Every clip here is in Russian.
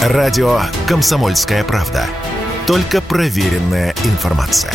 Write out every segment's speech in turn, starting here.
Радио «Комсомольская правда». Только проверенная информация.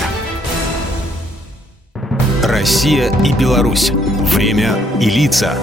Россия и Беларусь. Время и лица.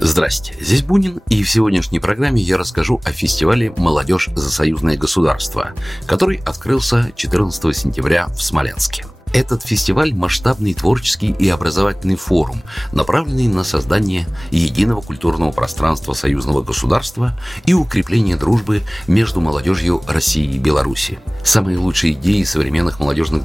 Здрасте, здесь Бунин, и в сегодняшней программе я расскажу о фестивале «Молодежь за союзное государство», который открылся 14 сентября в Смоленске. Этот фестиваль – масштабный творческий и образовательный форум, направленный на создание единого культурного пространства союзного государства и укрепление дружбы между молодежью России и Беларуси. Самые лучшие идеи современных молодежных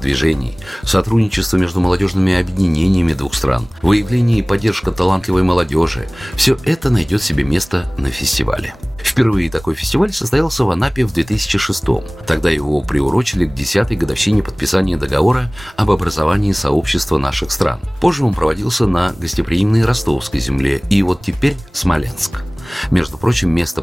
движений, сотрудничество между молодежными объединениями двух стран, выявление и поддержка талантливой молодежи – все это найдет себе место на фестивале. Впервые такой фестиваль состоялся в Анапе в 2006 -м. Тогда его приурочили к 10-й годовщине подписания договора об образовании сообщества наших стран. Позже он проводился на гостеприимной ростовской земле, и вот теперь Смоленск. Между прочим, место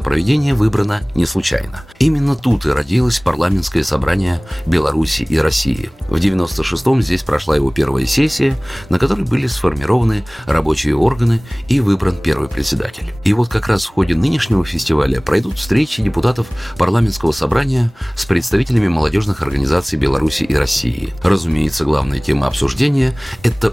проведения выбрано не случайно. Именно тут и родилось парламентское собрание Беларуси и России. В 96-м здесь прошла его первая сессия, на которой были сформированы рабочие органы и выбран первый председатель. И вот как раз в ходе нынешнего фестиваля пройдут встречи депутатов парламентского собрания с представителями молодежных организаций Беларуси и России. Разумеется, главная тема обсуждения – это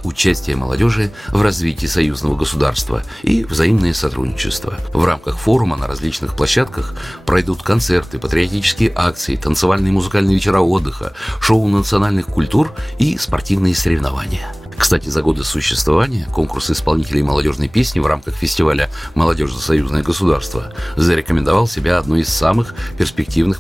участие молодежи в развитии союзного государства и взаимное сотрудничество. В в рамках форума на различных площадках пройдут концерты, патриотические акции, танцевальные и музыкальные вечера отдыха, шоу национальных культур и спортивные соревнования. Кстати, за годы существования конкурс исполнителей молодежной песни в рамках фестиваля «Молодежь за союзное государство» зарекомендовал себя одной из самых перспективных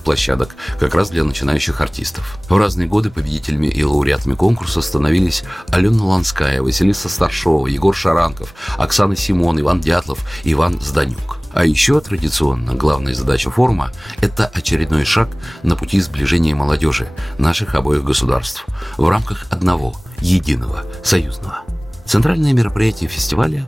площадок как раз для начинающих артистов. В разные годы победителями и лауреатами конкурса становились Алена Ланская, Василиса Старшова, Егор Шаранков, Оксана Симон, Иван Дятлов, Иван Зданюк. А еще традиционно главная задача форума – это очередной шаг на пути сближения молодежи наших обоих государств в рамках одного, единого, союзного. Центральное мероприятие фестиваля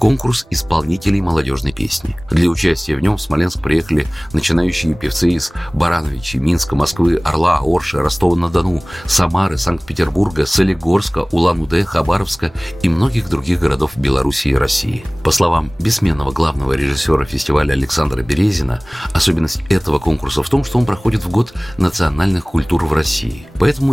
конкурс исполнителей молодежной песни. Для участия в нем в Смоленск приехали начинающие певцы из Барановичи, Минска, Москвы, Орла, Орши, Ростова-на-Дону, Самары, Санкт-Петербурга, Солигорска, Улан-Удэ, Хабаровска и многих других городов Беларуси и России. По словам бессменного главного режиссера фестиваля Александра Березина, особенность этого конкурса в том, что он проходит в год национальных культур в России. Поэтому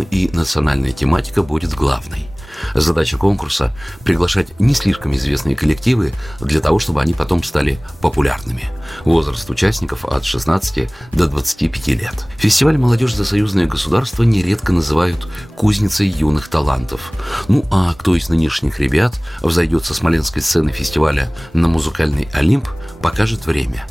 и национальная тематика будет главной. Задача конкурса – приглашать не слишком известные коллективы для того, чтобы они потом стали популярными. Возраст участников от 16 до 25 лет. Фестиваль «Молодежь за союзное государство» нередко называют «кузницей юных талантов». Ну а кто из нынешних ребят взойдет со смоленской сцены фестиваля на музыкальный Олимп, покажет время.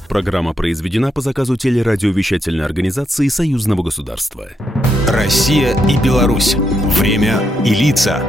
Программа произведена по заказу телерадиовещательной организации Союзного государства. Россия и Беларусь. Время и лица.